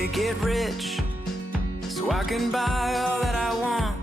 say get rich so I can buy all that I want.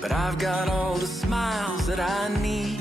But I've got all the smiles that I need.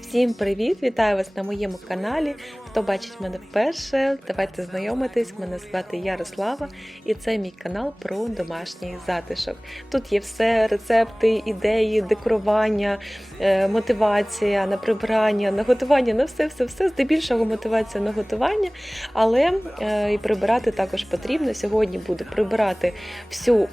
Всім привіт! Вітаю вас на моєму каналі. Хто бачить мене вперше, давайте знайомитись. Мене звати Ярослава, і це мій канал про домашній затишок. Тут є все: рецепти, ідеї, декорування, е, мотивація на прибирання, на готування, на все, все, все. Здебільшого мотивація на готування, але е, і прибирати також потрібно. Сьогодні буду прибирати всю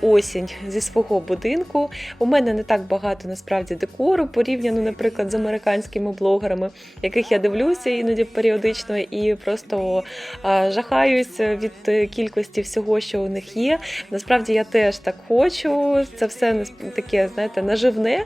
осінь зі свого будинку. У мене не так багато насправді декору порівняно, наприклад, з американськими блогерами, яких я дивлюся іноді періодично і просто а, жахаюсь від кількості всього, що у них є. Насправді я теж так хочу. Це все таке, знаєте, наживне.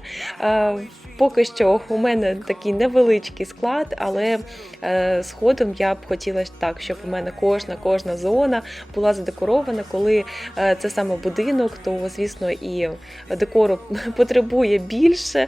Поки що у мене такий невеличкий склад, але е, згодом я б хотіла так, щоб у мене кожна кожна зона була задекорована. Коли е, це саме будинок, то звісно і декору потребує більше,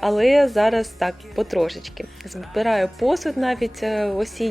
але зараз так потрошечки. Збираю посуд навіть е,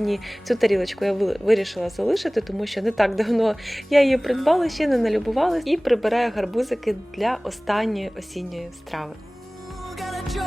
осінній. Цю тарілочку я вирішила залишити, тому що не так давно я її придбала, ще не налюбувалася, і прибираю гарбузики для останньої осінньої страви.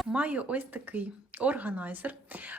Маю ось такий органайзер.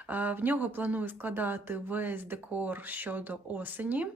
В нього планую складати весь декор щодо осені,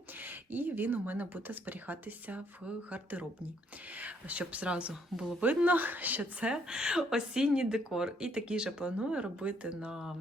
і він у мене буде зберігатися в гардеробній. Щоб зразу було видно, що це осінній декор. І такий же планую робити на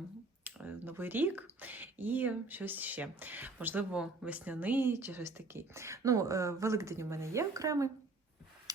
Новий рік і щось ще. Можливо, весняний чи щось таке. Ну, е, Великдень у мене є окремий.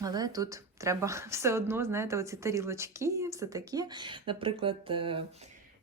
Але тут треба все одно, знаєте, оці тарілочки, все таке. Наприклад, е,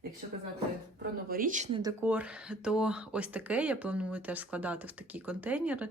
якщо казати про новорічний декор, то ось таке я планую теж складати в такі контейнери.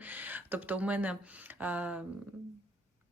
Тобто, у мене, е,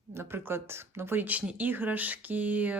наприклад, новорічні іграшки,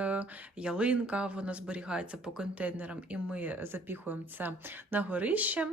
ялинка, вона зберігається по контейнерам, і ми запіхуємо це на горище.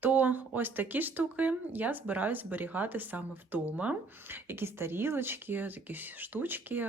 То ось такі штуки я збираюсь зберігати саме вдома якісь тарілочки, якісь штучки,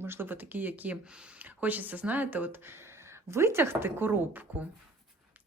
можливо, такі, які хочеться, знаєте, от витягти коробку.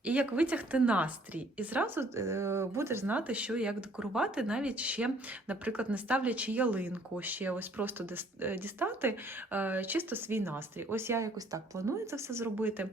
І як витягти настрій, і зразу е, будеш знати, що як декорувати, навіть ще, наприклад, не ставлячи ялинку, ще ось просто е, дістати е, чисто свій настрій. Ось я якось так планую це все зробити.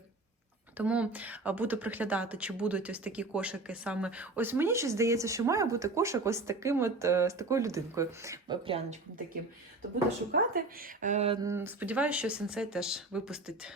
Тому буду приглядати, чи будуть ось такі кошики саме. Ось мені щось здається, що має бути кошик ось таким от е, з такою людинкою, е, пряничком таким. То буду шукати. Е, Сподіваюся, що сенсей теж випустить,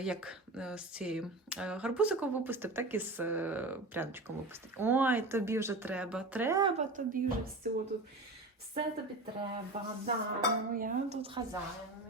як з цією гарбузиком випустив, так і з пряничком випустить. Ой, тобі вже треба, треба тобі вже все тут. Все тобі треба, да, я тут хазяїн.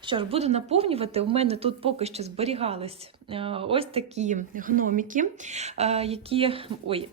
Що ж, буду наповнювати. У мене тут поки що зберігались е, ось такі гноміки, е, які. Ой.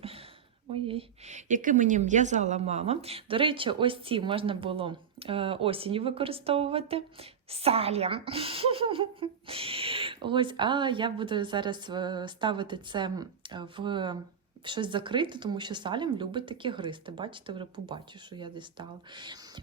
Ой, які мені в'язала мама. До речі, ось ці можна було е, осінню використовувати. Салям. Ось, а я буду зараз ставити це в щось закрите, тому що салім любить такі гристи. Бачите, вже побачу, що я дістала.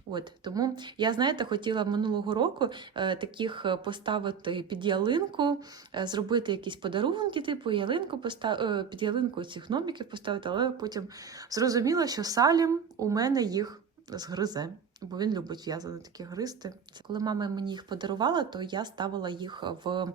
От, тому я, знаєте, хотіла минулого року е, таких е, поставити під ялинку, е, зробити якісь подарунки, типу ялинку постав... під ялинку ці гномиків поставити, але потім зрозуміла, що салім у мене їх згризе. Бо він любить в'язати такі гристи. Коли мама мені їх подарувала, то я ставила їх в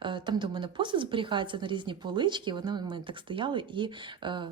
е, там, де у мене посуд зберігається на різні полички. Вони у мене так стояли і е,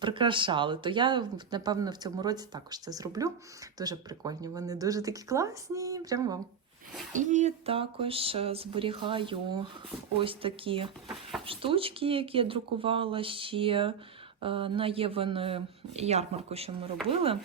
прикрашали. То я, напевно, в цьому році також це зроблю. Дуже прикольні. Вони дуже такі класні. Прям вам. І також е, зберігаю ось такі штучки, які я друкувала ще на Євану ярмарку, що ми робили.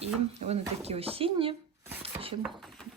І вони такі осінні, що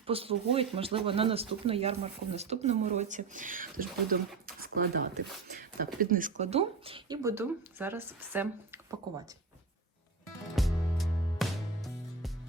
послугують, можливо, на наступну ярмарку в наступному році. Тож буду складати. Так, під низ складу і буду зараз все пакувати.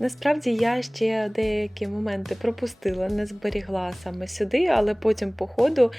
Насправді я ще деякі моменти пропустила, не зберігла саме сюди, але потім по ходу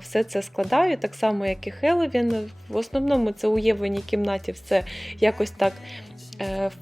все це складаю, так само, як і Хеллоуін. В основному це у кімнаті все якось так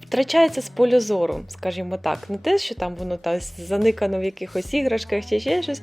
втрачається з полю зору, скажімо так. Не те, що там воно та заникано в якихось іграшках чи ще щось,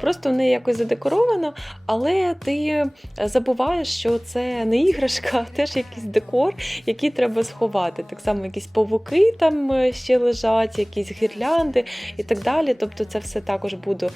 просто в неї якось задекоровано, але ти забуваєш, що це не іграшка, а теж якийсь декор, який треба сховати. Так само якісь павуки там е, ще лежать, якісь гірлянди і так далі. Тобто це все також буду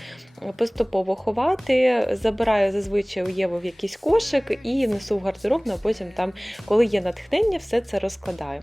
поступово ховати. Забираю зазвичай у Єву в якийсь кошик і несу в гардеробну, а потім там, коли є натхнення, все це розкладаю.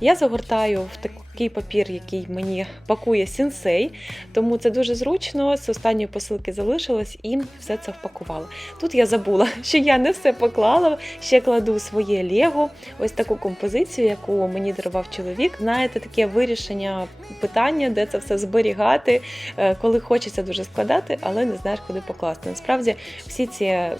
Я загортаю в такий папір, який мені пакує сінсей, тому це дуже зручно. З останньої посилки залишилось і все це впакувала. Тут я забула, що я не все поклала, ще кладу своє Лего, ось таку композицію, яку мені дарував чоловік. Знаєте, таке вирішення питання, де це все зберігати, е, коли хочеться дуже складати, але не знаєш, куди покласти. Насправді всі ці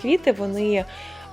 квіти вони.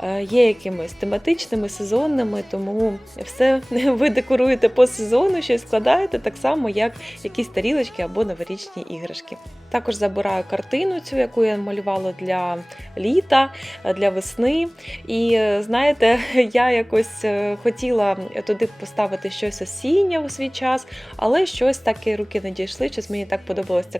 Е, Є якимись тематичними, сезонними, тому все ви декоруєте по сезону, щось складаєте так само, як якісь тарілочки або новорічні іграшки. Також забираю картину, цю, яку я малювала для літа, для весни. І е, знаєте, я якось е, хотіла туди поставити щось осіннє у свій час, але щось таки руки не дійшли. Щось мені так подобалася ця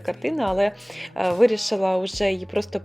картина, але вирішила вже її просто.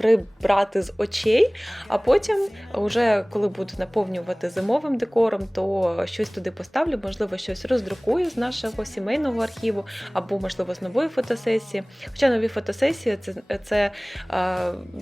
Прибрати з очей, а потім, вже коли буду наповнювати зимовим декором, то щось туди поставлю, можливо, щось роздрукую з нашого сімейного архіву, або, можливо, з нової фотосесії. Хоча нові фотосесії це, це е,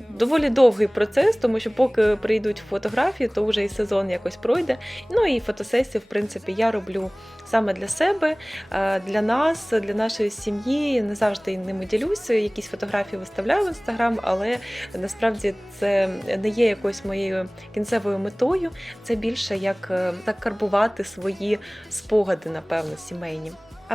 доволі довгий процес, тому що поки прийдуть фотографії, то вже і сезон якось пройде. Ну і фотосесії, в принципі, я роблю саме для себе, е, для нас, для нашої сім'ї. Не завжди ними ділюся. Якісь фотографії виставляю в інстаграм, але насправді це не є якоюсь моєю кінцевою метою. Це більше як е, так карбувати свої спогади, напевно, сімейні. А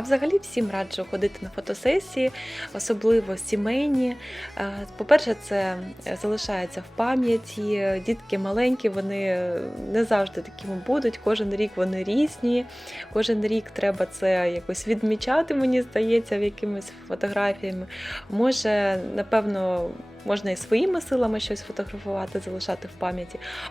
взагалі всім раджу ходити на фотосесії, особливо сімейні. Е, По-перше, це залишається в пам'яті. Дітки маленькі, вони не завжди такими будуть. Кожен рік вони різні. Кожен рік треба це якось відмічати, мені здається, в якимись фотографіями. Може, напевно. Можна і своїми силами щось фотографувати, залишати в пам'яті,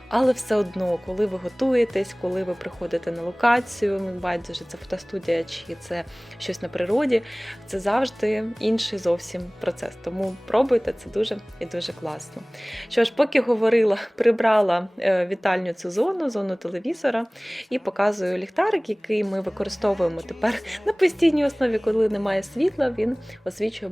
але все одно, коли ви готуєтесь, коли ви приходите на локацію, ну, байдуже це фотостудія чи це щось на природі, це завжди інший зовсім процес. Тому пробуйте, це дуже і дуже класно. Що ж, поки говорила, прибрала е, вітальню цю зону, зону телевізора, і показую ліхтарик, який ми використовуємо тепер на постійній основі, коли немає світла, він освічує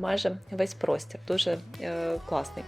майже весь простір. Дуже е, класний.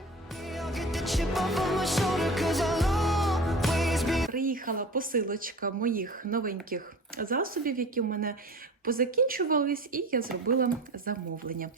Приїхала посилочка моїх новеньких засобів, які в мене позакінчувались, і я зробила замовлення.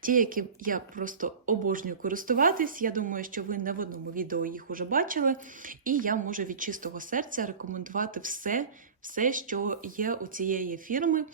Ті, які я просто обожнюю користуватись. Я думаю, що ви не в одному відео їх уже бачили, і я можу від чистого серця рекомендувати все, все, що є у цієї фірми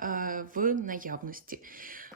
е, в наявності.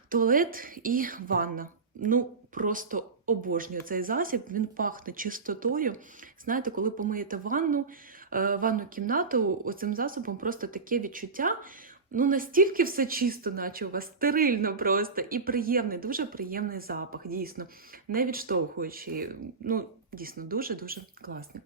Туалет і ванна. Ну, просто обожнюю цей засіб. Він пахне чистотою. Знаєте, коли помиєте ванну, е, ванну кімнату, оцим засобом просто таке відчуття. Ну, настільки все чисто, наче у вас стерильно просто і приємний, дуже приємний запах, дійсно, не відштовхуючий. Ну, дійсно, дуже-дуже класний.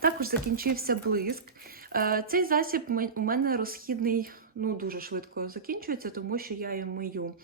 Також закінчився блиск. Е, Цей засіб у мене розхідний ну, дуже швидко закінчується, тому що я її мию.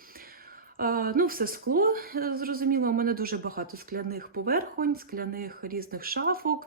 Е, Ну, все скло, е, зрозуміло, у мене дуже багато скляних поверхонь, скляних різних шафок.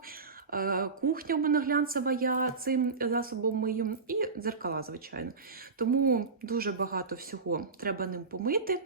Е, Кухня у мене глянцева, я цим засобом мию, і дзеркала, звичайно. Тому дуже багато всього треба ним помити,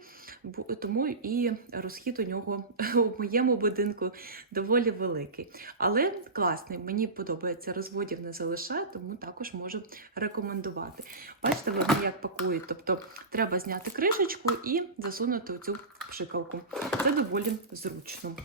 тому і розхід у нього у моєму будинку доволі великий. Але класний, мені подобається, розводів не залишає, тому також можу рекомендувати. Бачите, вони як пакують. Тобто треба зняти кришечку і засунути цю пшикалку. Це доволі зручно.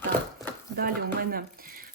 Так, далі у мене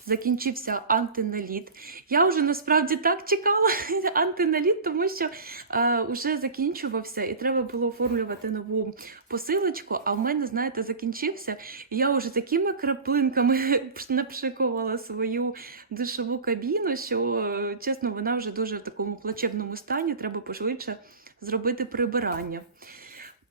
закінчився антиналіт. Я вже насправді так чекала антиналіт, тому що е, вже закінчувався і треба було оформлювати нову посилочку. А в мене, знаєте, закінчився. І я вже такими краплинками напшикувала свою душову кабіну, що, е, чесно, вона вже дуже в такому плачевному стані. Треба пошвидше зробити прибирання.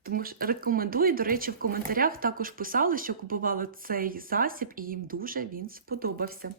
Тому ж рекомендую, до речі, в коментарях також писали, що купували цей засіб, і їм дуже він сподобався.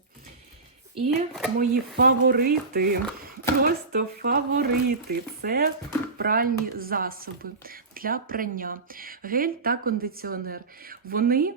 І мої фаворити, просто фаворити це пральні засоби для прання, гель та кондиціонер. Вони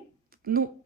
ну,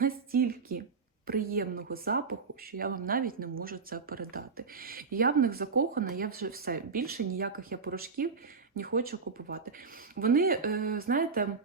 настільки приємного запаху, що я вам навіть не можу це передати. Я в них закохана, я вже все. Більше ніяких я порошків не хочу купувати. Вони, е, знаєте,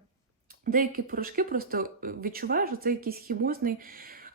деякі порошки просто е, відчуваєш, що це якийсь хімозний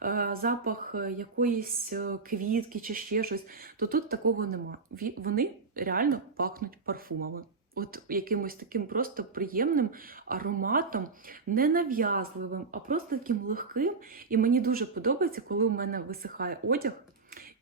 е, запах якоїсь квітки чи ще щось, то тут такого нема. Вони реально пахнуть парфумами. От якимось таким просто приємним ароматом, не нав'язливим, а просто таким легким. І мені дуже подобається, коли у мене висихає одяг.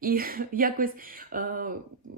І якось е,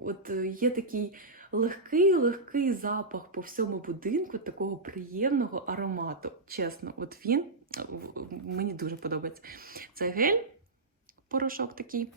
от є такий легкий, легкий запах по всьому будинку, такого приємного аромату. Чесно, от він е, мені дуже подобається. Це гель, порошок такий,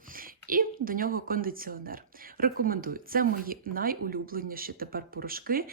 і до нього кондиціонер. Рекомендую. Це мої найулюбленіші тепер порошки.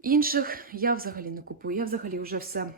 Інших я взагалі не купую. Я взагалі вже все.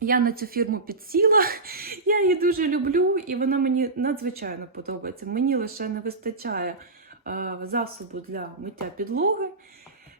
Я на цю фірму підсіла, я її дуже люблю, і вона мені надзвичайно подобається. Мені лише не вистачає засобу для миття підлоги.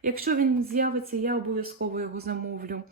Якщо він з'явиться, я обов'язково його замовлю.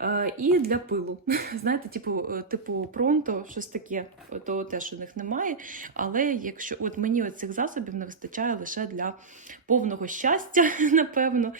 Е, і для пилу. Знаєте, типу, е, типу пронто, щось таке, то теж у них немає. Але якщо от мені цих засобів не вистачає лише для повного щастя, напевно.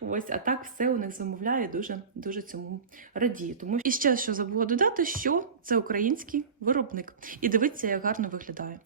Ось, а так все у них замовляє дуже дуже цьому радію. Тому і ще що забула додати, що це український виробник. І дивіться, як гарно виглядає.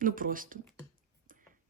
Ну просто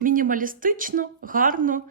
мінімалістично, гарно.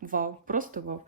Вау, просто вау.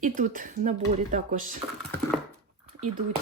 І тут в наборі також ідуть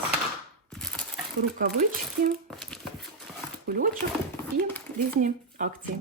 рукавички, кульочок і різні акції.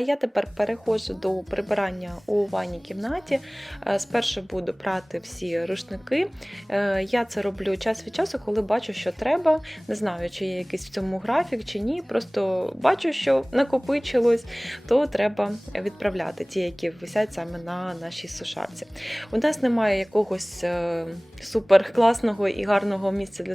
А я тепер переходжу до прибирання у ванній кімнаті. Е, Спершу буду прати всі рушники. Е, Я це роблю час від часу, коли бачу, що треба. Не знаю, чи є якийсь в цьому графік чи ні. Просто бачу, що накопичилось, то треба відправляти ті, які висять саме на нашій сушарці. У нас немає якогось е, супер класного і гарного місця для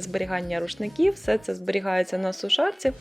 зберігання рушників. Все це зберігається на сушарці.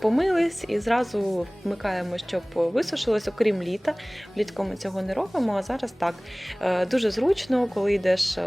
Помились і зразу вмикаємо, щоб висушилось, окрім літа. Влітку ми цього не робимо, а зараз так. Е, Дуже зручно, коли йдеш е,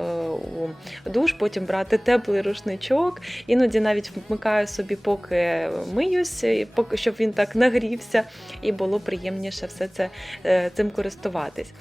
у душ, потім брати теплий рушничок. Іноді навіть вмикаю собі, поки миюсь, щоб він так нагрівся і було приємніше все це е, цим користуватись.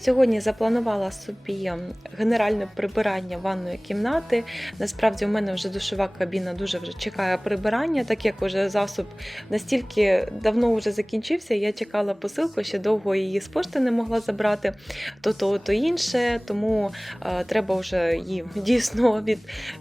Сьогодні запланувала собі ем, генеральне прибирання ванної кімнати. Насправді, у мене вже душова кабіна дуже вже чекає прибирання, так як уже засоб настільки давно вже закінчився. Я чекала посилку, ще довго її з пошти не могла забрати, то то, то інше. Тому е, треба вже її дійсно від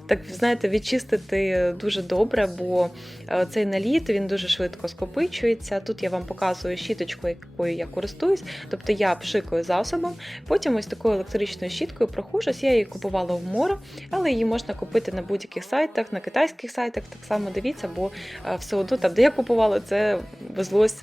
так знаєте, відчистити дуже добре, бо е, цей наліт він дуже швидко скопичується. Тут я вам показую щіточку, якою я користуюсь. Тобто я пшикаю засобом, потім ось такою електричною щіткою прохожусь. Я її купувала в моро, але її можна купити на будь-яких сайтах, на китайських сайтах так само дивіться, бо е, все одно там, де я купувала, це везлось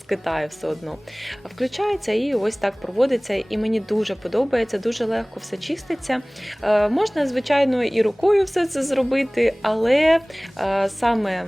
з Китаю все одно. Включається і ось так проводиться. І мені дуже подобається, дуже легко все чиститься. Е, Можна, звичайно, і рукою все це зробити, але е, саме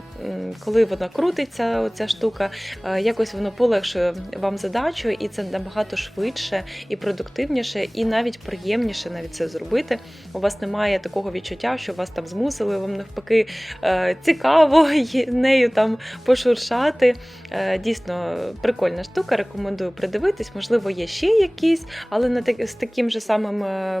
коли вона крутиться, оця штука, якось воно полегшує вам задачу, і це набагато швидше і продуктивніше, і навіть приємніше навіть це зробити. У вас немає такого відчуття, що вас там змусили, вам навпаки е, цікаво нею там пошуршати. Е, Дійсно прикольна штука, рекомендую придивитись. Можливо, є ще якісь, але не з таким же самим е,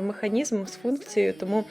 механізмом, з функцією. Тому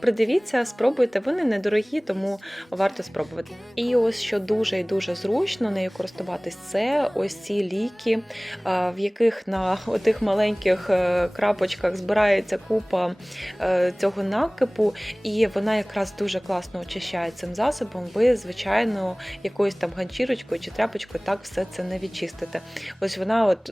придивіться, спробуйте. Вони недорогі, тому варто спробувати. І ось що дуже і дуже зручно нею користуватись, це ось ці ліки, в яких на отих маленьких е, крапочках збирається купа е, цього накипу, і вона якраз дуже класно очищає цим засобом. Ви, звичайно, якоюсь там ганчірочкою чи тряпочкою так все це не відчистите. Ось вона от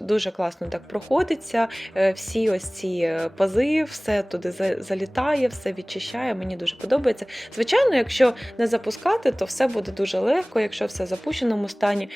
дуже класно так проходиться. е, Всі ось ці пази, все туди залітає, все відчищає. Мені дуже подобається. Звичайно, якщо не запускати, то все буде дуже легко. Якщо все в запущеному стані,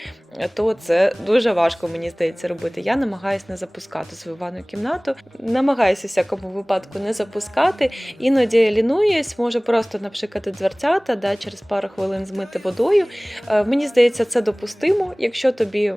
то це дуже важко, мені здається, робити. Я намагаюся не запускати свою ванну ванну кімнату. Намагаюся всякому випадку не запускати. Іноді лінуюсь, може просто напшикати дверцята, да, через пару хвилин змити водою. Е, Мені здається, це допустимо, якщо тобі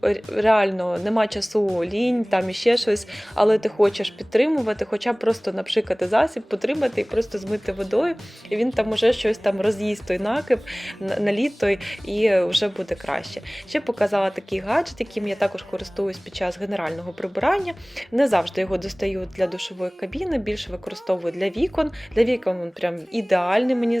реально нема часу, лінь, там іще щось, але ти хочеш підтримувати, хоча просто напшикати засіб, потримати і просто змити водою, і він там уже щось там роз'їсть той накип, на- наліт той, і вже буде краще. Ще показала такий гаджет, яким я також користуюсь під час генерального прибирання. Не завжди його достаю для душової кабіни, більше використовую для вікон. Для вікон він прям ідеальний, мені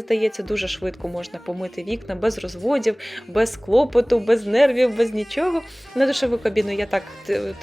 здається, дуже швидко можна помити вікна без розводів, без клопоту, без нервів, без нічого. На душову кабіну я так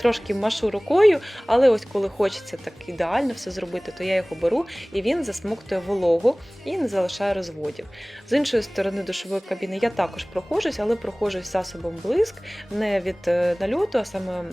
трошки машу рукою, але ось коли хочеться так ідеально все зробити, то я його беру і він засмоктує вологу і не залишає розводів. З іншої сторони душової кабіни я також проходжусь, але проходжусь засобом блиск не від е, нальоту, а саме.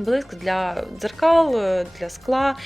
Блиск для дзеркал, е, для скла,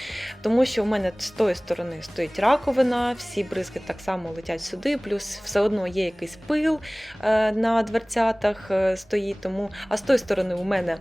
тому що у мене з тої сторони стоїть раковина, всі бризки так само летять сюди, плюс все одно є якийсь пил е, на дверцятах е, стоїть. Тому, а з тої сторони у мене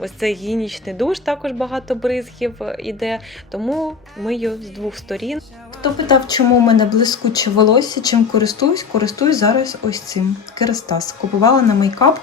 ось цей гігієнічний душ, також багато бризків іде, тому мию з двох сторін. Хто питав, чому у мене блискуче волосся, чим користуюсь? Користуюсь зараз ось цим Керастас. Купувала на мейкап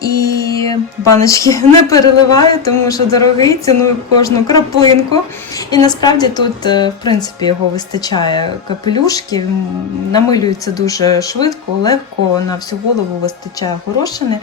і баночки не переливаю, тому що дорогий, ціную кожну краплинку. І насправді тут, е, в принципі, його вистачає капелюшки, намилюється дуже швидко, легко, на всю голову вистачає горошини,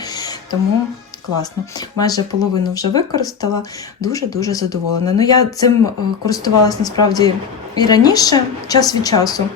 тому класно. Майже половину вже використала, дуже-дуже задоволена. Ну, я цим е, користувалась насправді і раніше, час від часу.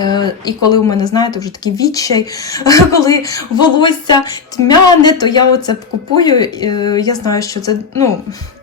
Е, І коли у мене, знаєте, вже такий відчай, коли волосся тьмяне, то я оце купую. Е, Я знаю, що це ну,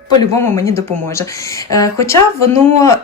по-любому мені допоможе. Хоча воно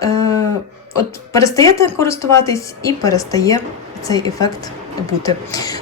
от перестаєте користуватись і перестає цей ефект бути.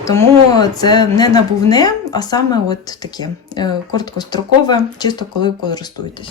Тому це не набувне, а саме от таке е, короткострокове, чисто коли користуєтесь.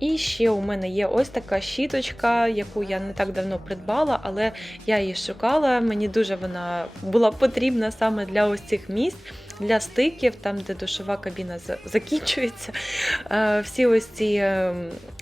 І ще у мене є ось така щіточка, яку я не так давно придбала, але я її шукала. Мені дуже вона була потрібна саме для ось цих місць. Для стиків, там, де душова кабіна закінчується, Е, всі ось ці е,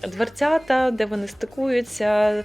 дверцята, де вони стикуються,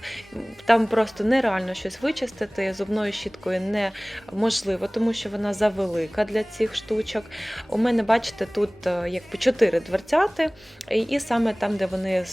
там просто нереально щось вичистити. Зубною щіткою неможливо, тому що вона завелика для цих штучок. У мене, бачите, тут е, якби чотири дверцяти, і- саме там, де вони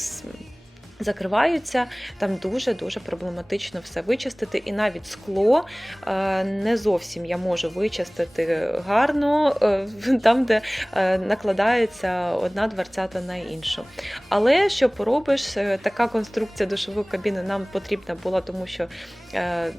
закриваються, там дуже-дуже проблематично все вичистити. І навіть скло е, не зовсім я можу вичистити гарно, е, там, де е, накладається одна дверцята на іншу. Але що поробиш, така конструкція душової кабіни нам потрібна була, тому що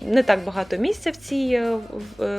не так багато місця в цій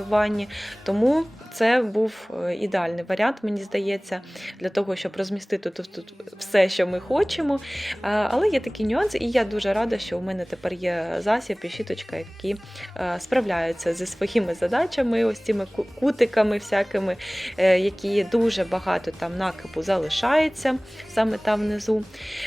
ванні, тому це був ідеальний варіант, мені здається, для того, щоб розмістити тут, все, що ми хочемо. Але є такі нюанси, і я дуже рада, що у мене тепер є засіб і щіточка, які е, справляються зі своїми задачами, ось цими кутиками всякими, е, які дуже багато там накипу залишається саме там внизу.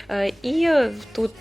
Е, І тут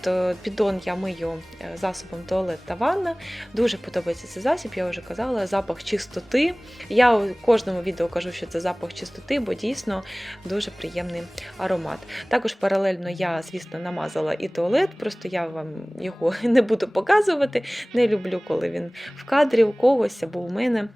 піддон я мию засобом туалет та ванна. Дуже подобається цей засіб, я вже казала, запах чистоти. Я у кожному відео кажу, що це запах чистоти, бо дійсно дуже приємний аромат. Також паралельно я, звісно, намазала і туалет, просто я вам його не буду показувати. Не люблю, коли він в кадрі у когось або у мене.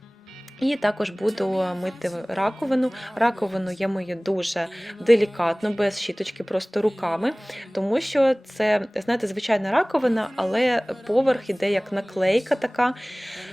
І також буду мити раковину. Раковину я мию дуже делікатно, без щіточки, просто руками, тому що це, знаєте, звичайна раковина, але поверх іде як наклейка така.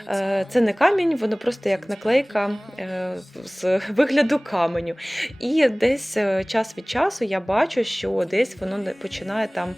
Е, Це не камінь, воно просто як наклейка е, з вигляду каменю. І десь е, час від часу я бачу, що десь воно починає там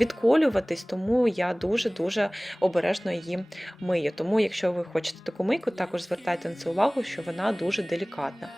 відколюватись, тому я дуже-дуже обережно її мию. Тому, якщо ви хочете таку мийку, також звертайте на це увагу, що вона дуже делікатна.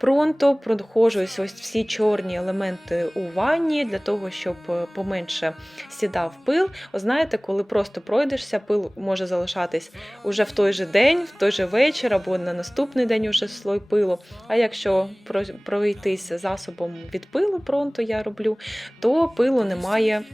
Пронто проходжусь ось всі чорні елементи у ванні для того, щоб е, поменше сідав пил. О, знаєте, коли просто пройдешся, пил може залишатись уже в той же день, в той же вечір або на наступний день уже слой пилу. А якщо про- пройтись засобом від пилу, пронто я роблю, то пилу немає е,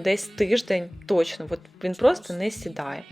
десь тиждень точно. От він просто не сідає.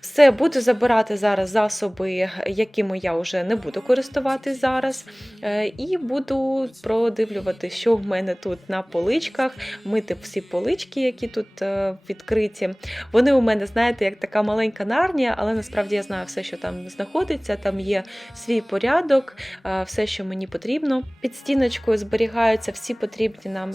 Все, буду забирати зараз засоби, якими я вже не буду користуватись зараз. Е, І буду продивлювати, що в мене тут на поличках, мити всі полички, які тут е, відкриті. Вони у мене, знаєте, як така маленька нарнія, але насправді я знаю все, що там знаходиться. Там є свій порядок, е, все, що мені потрібно. Під стіночкою зберігаються всі потрібні нам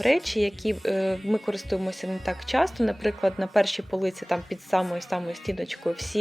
речі, які ми користуємося не так часто. Наприклад, на першій полиці, там під самою самою стіночкою, всі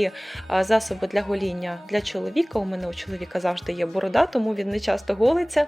а, засоби для гоління для чоловіка. У мене у чоловіка завжди є борода, тому він не часто голиться,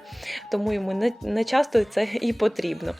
тому йому не, часто це і потрібно.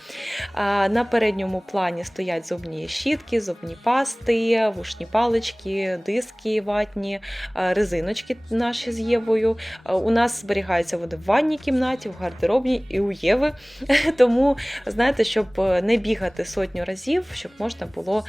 На передньому плані стоять зубні щітки, зубні пасти, вушні палички, диски ватні, резиночки наші з Євою. У нас зберігаються вони в ванній кімнаті, в гардеробній і у Єви. Тому знаєте, щоб не бігати сотню разів, щоб можна було,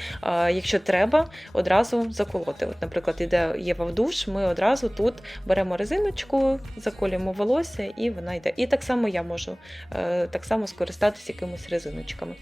якщо треба, одразу заколоти. От, наприклад, іде Єва в душ, ми одразу тут беремо резиночку, заколюємо волосся, і вона йде. І так само я можу е, так само скористатися якимись резиночками.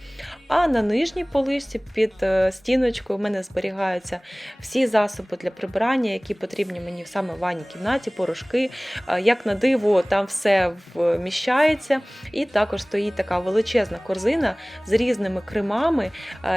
А на нижній поличці під е, стіночкою у мене зберігаються всі засоби для прибирання, які потрібні мені саме в ванній кімнаті, порошки. Е, Як на диво, там все вміщається. І також стоїть така величезна корзина з різними кремами,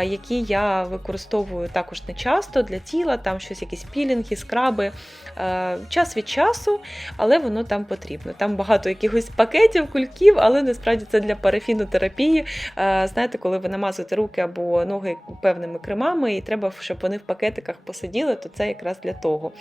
які я використовую також не часто для тіла, там щось, якісь пілінги, скраби. Е, Час від часу, але воно там потрібно. Там багато якихось пакетів, кульків, але насправді це для парафінотерапії. Е, Знаєте, коли ви намазуєте руки або ноги певними кремами, і треба, щоб вони в пакетиках посиділи, то це якраз для того.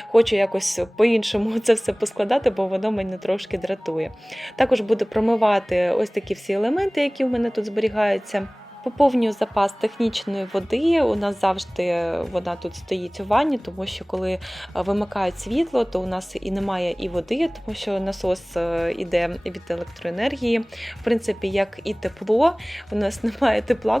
Хочу якось по-іншому це все поскладати, бо воно мене трошки дратує. Також буду промивати ось такі всі елементи, які в мене тут зберігаються. Поповнюю запас технічної води. У нас завжди вона тут стоїть у ванні, тому що коли е, вимикають світло, то у нас і немає і води, тому що насос е, іде від електроенергії. В принципі, як і тепло. У нас немає тепла,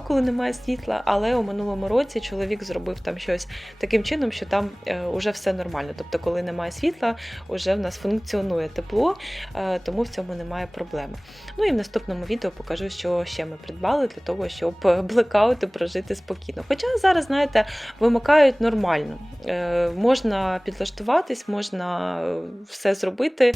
коли немає світла, але у минулому році чоловік зробив там щось таким чином, що там вже все нормально. Тобто, коли немає світла, вже в нас функціонує тепло, е, тому в цьому немає проблеми. Ну і в наступному відео покажу, що ще ми придбали для того, щоб блекаути прожити спокійно. Хоча зараз, знаєте, вимикають нормально. Е, можна підлаштуватись, можна е, все зробити,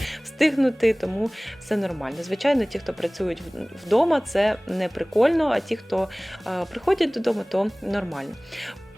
встигнути, тому все нормально. Звичайно, ті, хто працюють вдома, це не прикольно, а ті, хто е, приходять додому, то нормально.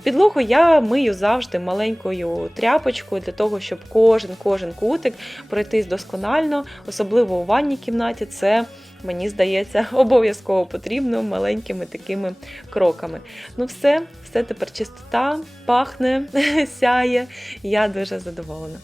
Підлогу я мию завжди маленькою тряпочкою для того, щоб кожен кожен кутик пройтись досконально, особливо у ванній кімнаті. Це мені здається обов'язково потрібно маленькими такими кроками. Ну, все, все тепер чистота, пахне, сяє. Я дуже задоволена.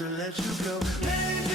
to let you leave my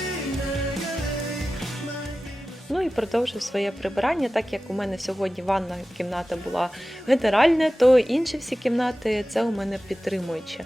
Ну і продовжив своє прибирання, так як у мене сьогодні ванна кімната була генеральна, то інші всі кімнати це у мене підтримуючі.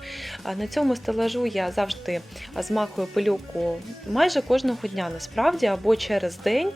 На цьому стелажу я завжди змахую пилюку майже кожного дня, насправді, або через день,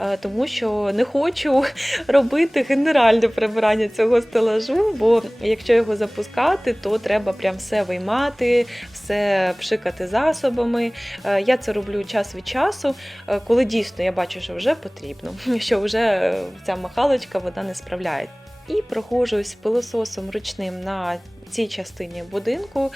е, тому що не хочу робити генеральне прибирання цього стелажу, бо якщо його запускати, то треба прям все виймати, все пшикати засобами. Е, Я це роблю час від часу, е, коли дійсно я бачу, що вже потрібно, що вже ця махалочка вона не справляє. І проходжусь пилососом ручним на цій частині будинку,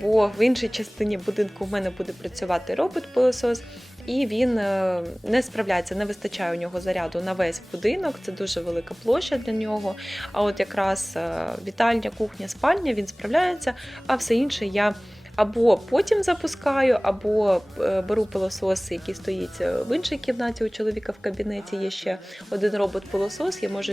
бо в іншій частині будинку в мене буде працювати робот-пилосос. І він е, не справляється, не вистачає у нього заряду на весь будинок. Це дуже велика площа для нього. А от якраз е, вітальня, кухня, спальня він справляється, а все інше я або потім запускаю, або е, беру пилосос, який стоїть е, в іншій кімнаті у чоловіка в кабінеті. Є ще один робот-пилосос, я можу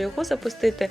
його запустити.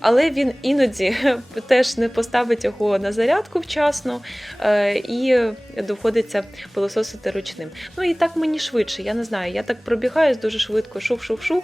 Але він іноді теж не поставить його на зарядку вчасно е, і доводиться пилососити ручним. Ну і так мені швидше, я не знаю. Я так пробігаюсь дуже швидко, шух-шух-шух,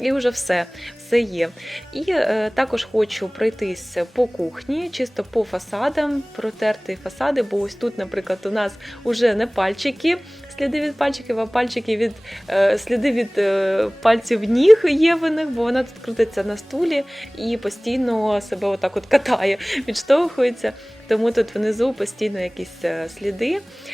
і вже все, все є. І е, також хочу пройтись по кухні, чисто по фасадам, протерти фасади, бо ось тут, наприклад, у нас уже не пальчики, сліди від пальчиків, а пальчики від е, сліди від е, пальців ніг Євиних, бо вона тут крутиться на стулі і постійно себе отак от катає, відштовхується. тому тут внизу постійно якісь е, сліди.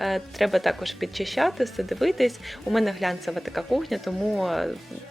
Е, Треба також підчищати, все дивитись. У мене глянцева така кухня, тому е,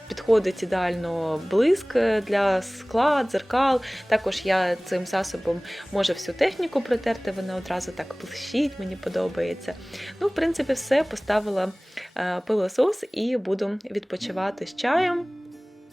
підходить ідеально блиск для скла, дзеркал. Також я цим засобом можу всю техніку протерти, вона одразу так блищить, мені подобається. Ну, в принципі, все поставила е, пилосос і буду відпочивати з чаєм.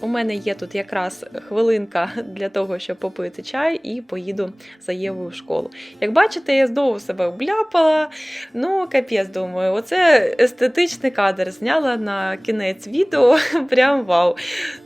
У мене є тут якраз хвилинка для того, щоб попити чай, і поїду за Євою в школу. Як бачите, я знову себе обляпала. Ну, капець, думаю, оце естетичний кадр зняла на кінець відео. Прям вау.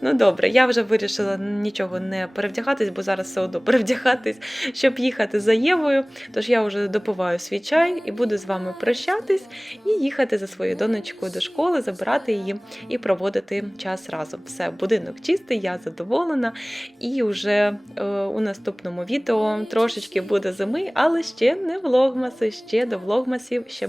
Ну добре, я вже вирішила нічого не перевдягатись, бо зараз все одно перевдягатись, щоб їхати за Євою. Тож я вже допиваю свій чай і буду з вами прощатись і їхати за своєю донечкою до школи, забирати її і проводити час разом. Все, будинок чистий, я задоволена. І вже е, у наступному відео трошечки буде зими, але ще не влогмаси, ще до влогмасів ще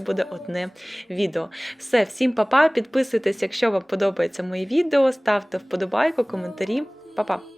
буде одне відео. Все, всім па-па, підписуйтесь, якщо вам подобається моє відео, ставте вподобайку, коментарі. Па-па!